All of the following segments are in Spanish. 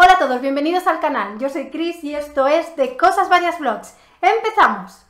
Hola a todos, bienvenidos al canal. Yo soy Chris y esto es de Cosas Varias Vlogs. ¡Empezamos!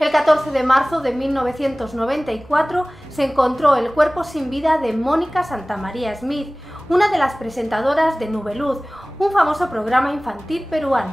El 14 de marzo de 1994 se encontró el cuerpo sin vida de Mónica Santamaría Smith, una de las presentadoras de Nubeluz, un famoso programa infantil peruano.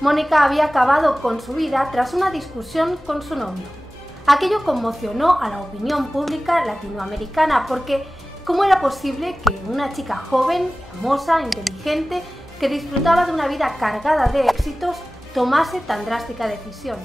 Mónica había acabado con su vida tras una discusión con su novio. Aquello conmocionó a la opinión pública latinoamericana porque ¿cómo era posible que una chica joven, hermosa, inteligente, que disfrutaba de una vida cargada de éxitos, tomase tan drástica decisión?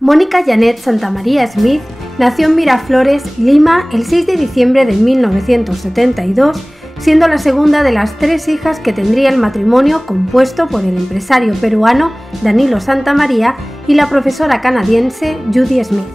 Mónica Janet Santamaría Smith nació en Miraflores, Lima, el 6 de diciembre de 1972, siendo la segunda de las tres hijas que tendría el matrimonio compuesto por el empresario peruano Danilo Santamaría y la profesora canadiense Judy Smith.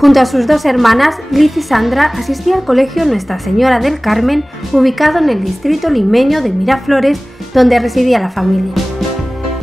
Junto a sus dos hermanas, Liz y Sandra, asistía al colegio Nuestra Señora del Carmen, ubicado en el distrito limeño de Miraflores, donde residía la familia.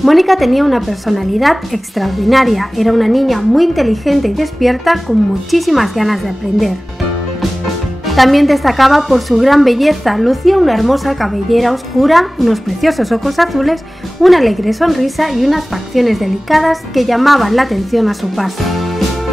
Mónica tenía una personalidad extraordinaria, era una niña muy inteligente y despierta con muchísimas ganas de aprender. También destacaba por su gran belleza, lucía una hermosa cabellera oscura, unos preciosos ojos azules, una alegre sonrisa y unas facciones delicadas que llamaban la atención a su paso.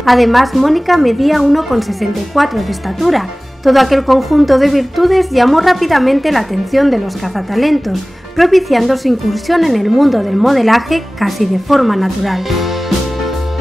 Además, Mónica medía 1,64 de estatura. Todo aquel conjunto de virtudes llamó rápidamente la atención de los cazatalentos, propiciando su incursión en el mundo del modelaje casi de forma natural.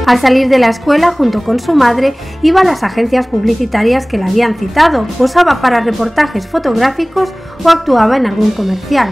Al salir de la escuela, junto con su madre, iba a las agencias publicitarias que la habían citado, posaba para reportajes fotográficos o actuaba en algún comercial.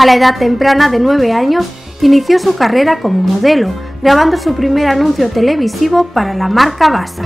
A la edad temprana de 9 años, inició su carrera como modelo, grabando su primer anuncio televisivo para la marca Basa.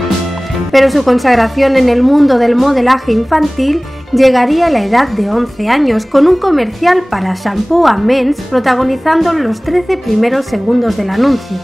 Pero su consagración en el mundo del modelaje infantil llegaría a la edad de 11 años con un comercial para Shampoo Men's protagonizando los 13 primeros segundos del anuncio.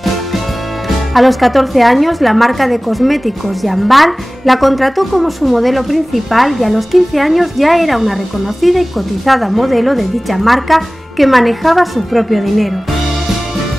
A los 14 años, la marca de cosméticos Jambal la contrató como su modelo principal y a los 15 años ya era una reconocida y cotizada modelo de dicha marca que manejaba su propio dinero.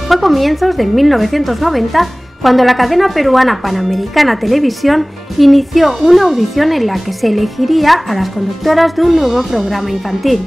Fue a comienzos de 1990 cuando la cadena peruana Panamericana Televisión inició una audición en la que se elegiría a las conductoras de un nuevo programa infantil.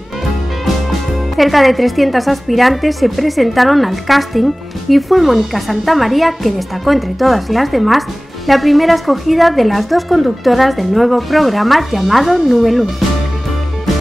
Cerca de 300 aspirantes se presentaron al casting y fue Mónica Santamaría, que destacó entre todas las demás, la primera escogida de las dos conductoras del nuevo programa llamado Nube Luz.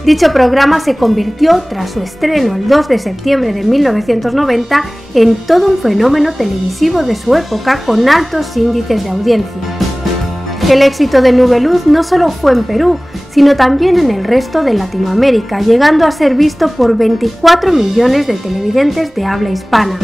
Dicho programa se convirtió, tras su estreno el 2 de septiembre de 1990, en todo un fenómeno televisivo de su época con altos índices de audiencia. El éxito de Nube Luz no solo fue en Perú, sino también en el resto de Latinoamérica, llegando a ser visto por 24 millones de televidentes de habla hispana.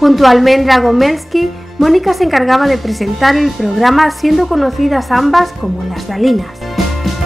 Junto a Almendra Gomelsky, Mónica se encargaba de presentar el programa siendo conocidas ambas como las Dalinas.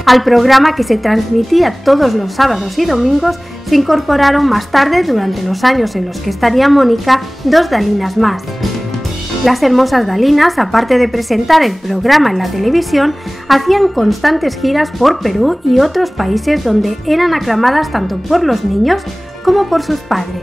Al programa que se transmitía todos los sábados y domingos se incorporaron más tarde, durante los años en los que estaría Mónica, dos Dalinas más. Las hermosas Dalinas, aparte de presentar el programa en la televisión, hacían constantes giras por Perú y otros países donde eran aclamadas tanto por los niños como por sus padres.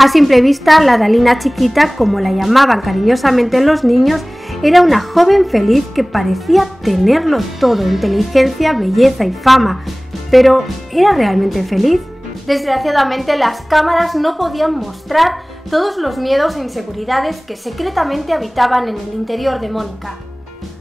A simple vista, la Dalina chiquita, como la llamaban cariñosamente los niños, era una joven feliz que parecía tenerlo todo, inteligencia, belleza y fama. Pero, ¿era realmente feliz? Desgraciadamente las cámaras no podían mostrar todos los miedos e inseguridades que secretamente habitaban en el interior de Mónica.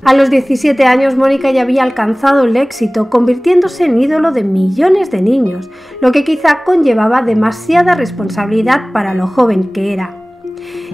A los 17 años Mónica ya había alcanzado el éxito, convirtiéndose en ídolo de millones de niños, lo que quizá conllevaba demasiada responsabilidad para lo joven que era.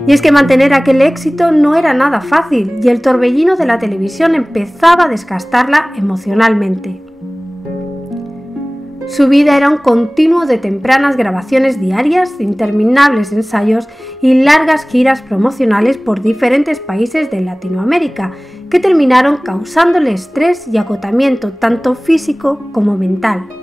Y es que mantener aquel éxito no era nada fácil y el torbellino de la televisión empezaba a desgastarla emocionalmente. Su vida era un continuo de tempranas grabaciones diarias, interminables ensayos y largas giras promocionales por diferentes países de Latinoamérica, que terminaron causándole estrés y agotamiento tanto físico como mental.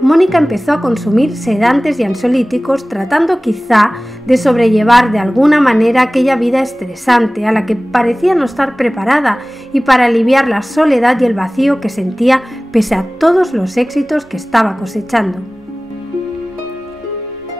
Mónica empezó a consumir sedantes y ansiolíticos tratando quizá de sobrellevar de alguna manera aquella vida estresante a la que parecía no estar preparada y para aliviar la soledad y el vacío que sentía pese a todos los éxitos que estaba cosechando.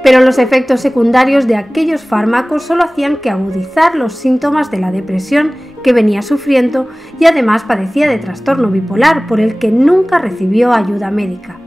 Pero los efectos secundarios de aquellos fármacos solo hacían que agudizar los síntomas de la depresión que venía sufriendo y además padecía de trastorno bipolar por el que nunca recibió ayuda médica.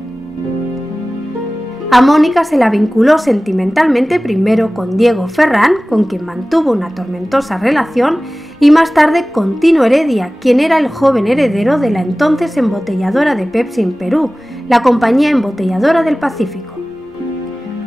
A Mónica se la vinculó sentimentalmente primero con Diego Ferrán, con quien mantuvo una tormentosa relación, y más tarde con Tino Heredia, quien era el joven heredero de la entonces embotelladora de Pepsi en Perú, la compañía embotelladora del Pacífico.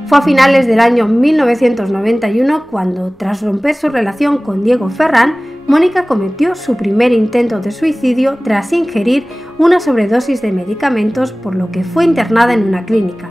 Fue a finales del año 1991 cuando, tras romper su relación con Diego Ferrán, Mónica cometió su primer intento de suicidio tras ingerir una sobredosis de medicamentos por lo que fue internada en una clínica.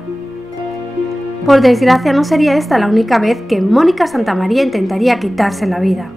Por desgracia no sería esta la única vez que Mónica Santamaría intentaría quitarse la vida.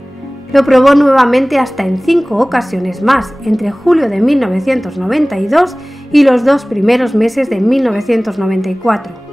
Lo probó nuevamente hasta en cinco ocasiones más, entre julio de 1992 y los dos primeros meses de 1994.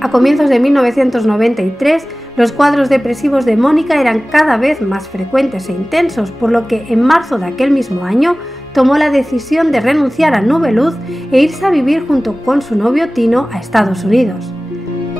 A comienzos de 1993, los cuadros depresivos de Mónica eran cada vez más frecuentes e intensos, por lo que en marzo de aquel mismo año tomó la decisión de renunciar a Nube Luz e irse a vivir junto con su novio Tino a Estados Unidos.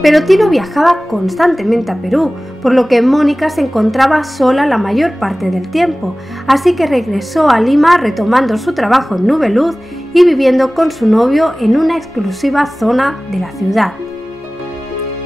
Pero Tino viajaba constantemente a Perú, por lo que Mónica se encontraba sola la mayor parte del tiempo, así que regresó a Lima retomando su trabajo en Nube Luz y viviendo con su novio en una exclusiva zona de la ciudad.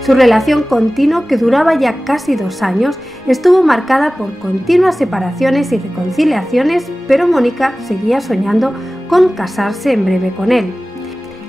Su relación continua, que duraba ya casi dos años, estuvo marcada por continuas separaciones y reconciliaciones, pero Mónica seguía soñando con casarse en breve con él.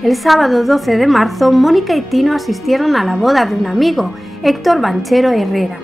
El sábado 12 de marzo, Mónica y Tino asistieron a la boda de un amigo, Héctor Banchero Herrera.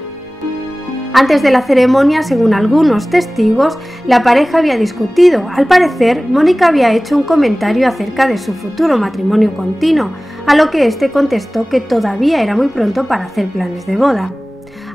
Antes de la ceremonia, según algunos testigos, la pareja había discutido. Al parecer, Mónica había hecho un comentario acerca de su futuro matrimonio continuo, a lo que éste contestó que todavía era muy pronto para hacer planes de boda.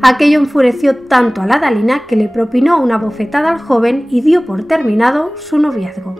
Aquello enfureció tanto a la Dalina que le propinó una bofetada al joven y dio por terminado su noviazgo.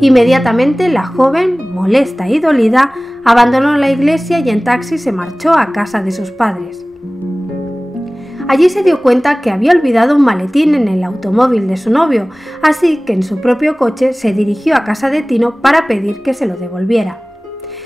Inmediatamente la joven, molesta y dolida, abandonó la iglesia y en taxi se marchó a casa de sus padres. Allí se dio cuenta que había olvidado un maletín en el automóvil de su novio, así que en su propio coche se dirigió a casa de Tino para pedir que se lo devolviera.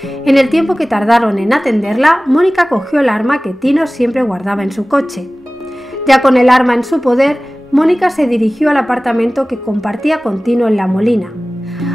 En el tiempo que tardaron en atenderla, Mónica cogió el arma que Tino siempre guardaba en su coche. Ya con el arma en su poder, Mónica se dirigió al apartamento que compartía con Tino en La Molina.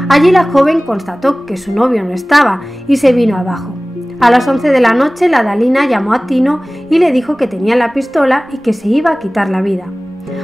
Allí la joven constató que su novio no estaba y se vino abajo. A las 11 de la noche la Dalina llamó a Tino y le dijo que tenía la pistola y que se iba a quitar la vida.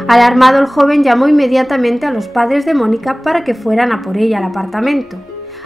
Alarmado el joven llamó inmediatamente a los padres de Mónica para que fueran a por ella al apartamento.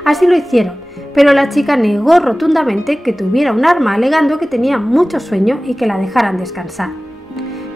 Así lo hicieron, pero la chica negó rotundamente que tuviera un arma, alegando que tenía mucho sueño y que la dejaran descansar.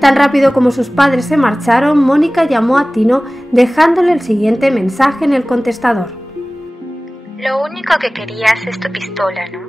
Tan rápido como sus padres se marcharon, Mónica llamó a Tino dejándole el siguiente mensaje en el contestador. Lo único que querías es tu pistola, ¿no?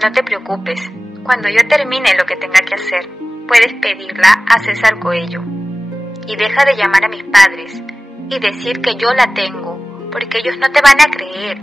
No te preocupes, cuando yo termine lo que tenga que hacer, puedes pedirla a César Coello. Y deja de llamar a mis padres y decir que yo la tengo, porque ellos no te van a creer.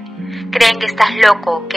Creen que estás loco, ¿ok?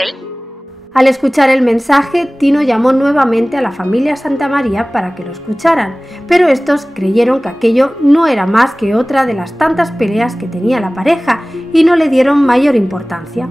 Al escuchar el mensaje, Tino llamó nuevamente a la familia Santa María para que lo escucharan, pero estos creyeron que aquello no era más que otra de las tantas peleas que tenía la pareja y no le dieron mayor importancia.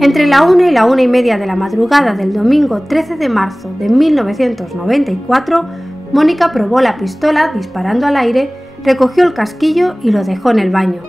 Entre la una y la una y media de la madrugada del domingo 13 de marzo de 1994, Mónica probó la pistola disparando al aire, recogió el casquillo y lo dejó en el baño.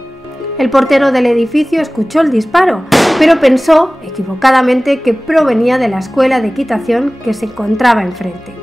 El portero del edificio escuchó el disparo, pero pensó, equivocadamente, que provenía de la escuela de equitación que se encontraba enfrente.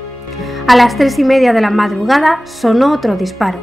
A las tres y media de la madrugada sonó otro disparo.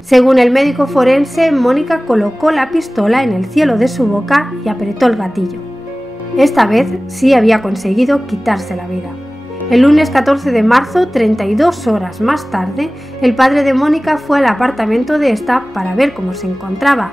Según el médico forense, Mónica colocó la pistola en el cielo de su boca y apretó el gatillo. Esta vez sí había conseguido quitarse la vida. El lunes 14 de marzo, 32 horas más tarde, el padre de Mónica fue al apartamento de esta para ver cómo se encontraba.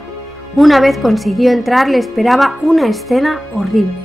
Una vez consiguió entrar, le esperaba una escena horrible.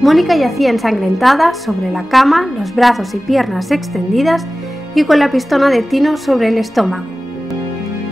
Mónica yacía ensangrentada sobre la cama, los brazos y piernas extendidas y con la pistola de Tino sobre el estómago.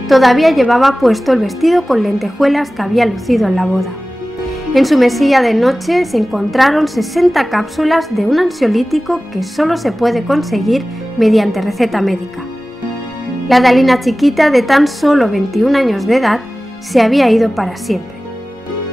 Todavía llevaba puesto el vestido con lentejuelas que había lucido en la boda. En su mesilla de noche se encontraron 60 cápsulas de un ansiolítico que solo se puede conseguir mediante receta médica. La Dalina chiquita de tan solo 21 años de edad se había ido para siempre.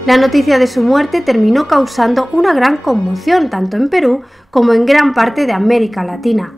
La noticia de su muerte terminó causando una gran conmoción tanto en Perú como en gran parte de América Latina.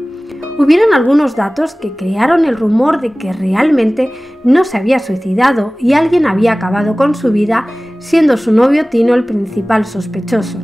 Hubieron algunos datos que crearon el rumor de que realmente no se había suicidado y alguien había acabado con su vida, siendo su novio Tino el principal sospechoso.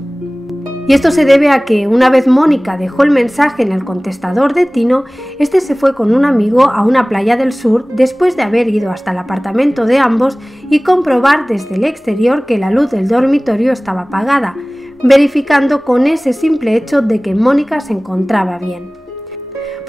Y esto se debe a que una vez Mónica dejó el mensaje en el contestador de Tino, este se fue con un amigo a una playa del sur después de haber ido hasta el apartamento de ambos y comprobar desde el exterior que la luz del dormitorio estaba apagada, verificando con ese simple hecho de que Mónica se encontraba bien.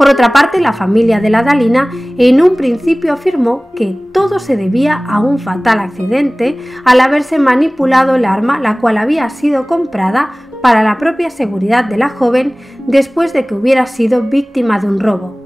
Por otra parte, la familia de la Dalina en un principio afirmó que todo se debía a un fatal accidente al haberse manipulado el arma la cual había sido comprada para la propia seguridad de la joven después de que hubiera sido víctima de un robo.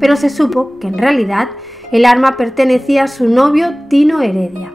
Pero se supo que en realidad el arma pertenecía a su novio Tino Heredia.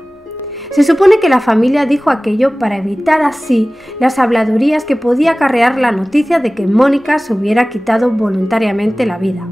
Se supone que la familia dijo aquello para evitar así las habladurías que podía acarrear la noticia de que Mónica se hubiera quitado voluntariamente la vida.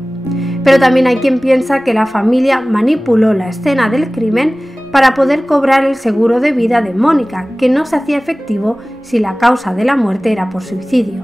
Pero también hay quien piensa que la familia manipuló la escena del crimen para poder cobrar el seguro de vida de Mónica, que no se hacía efectivo si la causa de la muerte era por suicidio.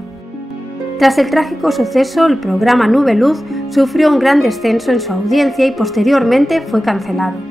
Tras el trágico suceso, el programa Nube Luz sufrió un gran descenso en su audiencia y posteriormente fue cancelado.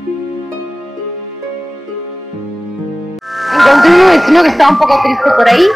Encontré un vecino que estaba un poco triste por ahí.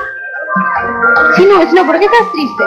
Sí, no, vecino, ¿por qué estás triste?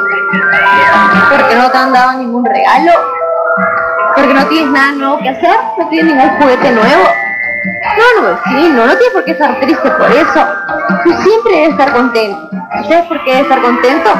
Porque no te han dado ningún regalo. Porque no tienes nada nuevo que hacer. No tienes ningún juguete nuevo. No, no, vecino, no tienes por qué estar triste por eso. Tú siempre debes estar contento. ¿Sabes por qué debes estar contento?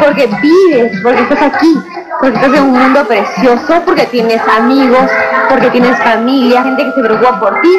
Porque vives, porque estás aquí, porque estás en un mundo precioso, porque tienes amigos, porque tienes familia, gente que se preocupa por ti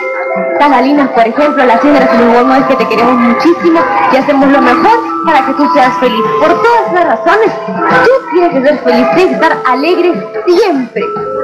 Lalinas, por ejemplo, la de la es que te queremos muchísimo y hacemos lo mejor para que tú seas feliz. Por todas las razones, tú tienes que ser feliz, tienes que estar alegre siempre.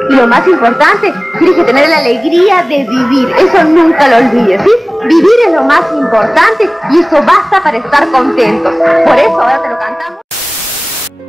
Y lo más importante, tienes que tener la alegría de vivir. Eso nunca lo olvides, ¿sí? Vivir es lo más importante y eso basta para estar contentos. Por eso ahora te lo cantamos.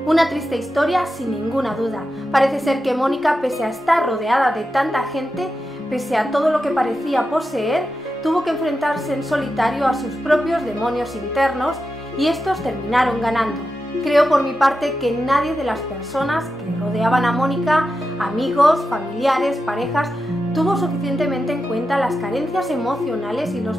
Una triste historia sin ninguna duda. Parece ser que Mónica, pese a estar rodeada de tanta gente, pese a todo lo que parecía poseer, tuvo que enfrentarse en solitario a sus propios demonios internos y estos terminaron ganando. Creo por mi parte que nadie de las personas que rodeaban a Mónica, amigos, familiares, parejas, tuvo suficientemente en cuenta las carencias emocionales y los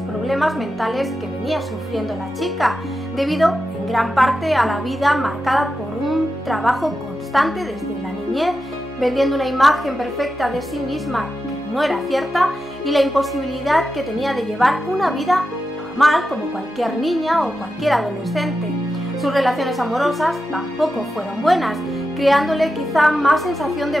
problemas mentales que venía sufriendo la chica, debido en gran parte a la vida marcada por un trabajo constante desde la niñez, vendiendo una imagen perfecta de sí misma no era cierta y la imposibilidad que tenía de llevar una vida normal como cualquier niña o cualquier adolescente. Sus relaciones amorosas tampoco fueron buenas, creándole quizá más sensación de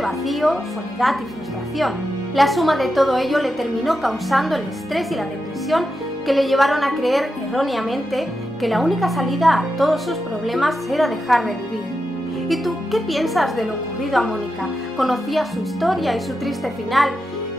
vacío, soledad y frustración. La suma de todo ello le terminó causando el estrés y la depresión que le llevaron a creer erróneamente que la única salida a todos sus problemas era dejar de vivir. ¿Y tú qué piensas de lo ocurrido a Mónica? ¿Conocías su historia y su triste final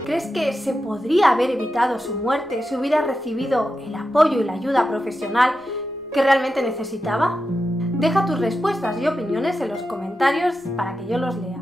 ¿Crees que se podría haber evitado su muerte si hubiera recibido el apoyo y la ayuda profesional que realmente necesitaba? Deja tus respuestas y opiniones en los comentarios para que yo los lea.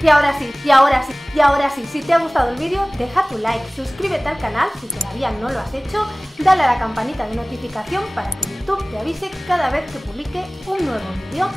Y ahora sí, y ahora sí, y ahora sí, si te ha gustado el vídeo, deja tu like, suscríbete al canal si todavía no lo has hecho, dale a la campanita de notificación para que YouTube te avise cada vez que publique un nuevo vídeo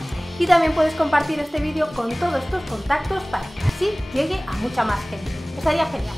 y también puedes compartir este vídeo con todos tus contactos para que así llegue a mucha más gente. Estaría genial.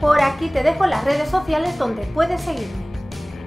Por aquí te dejo las redes sociales donde puedes seguirme.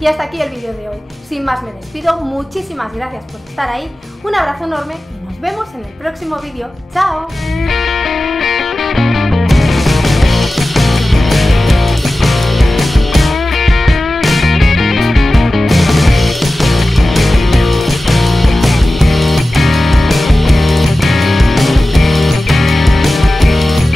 Y hasta aquí el vídeo de hoy. Sin más me despido, muchísimas gracias por estar ahí, un abrazo enorme y nos vemos en el próximo vídeo. ¡Chao!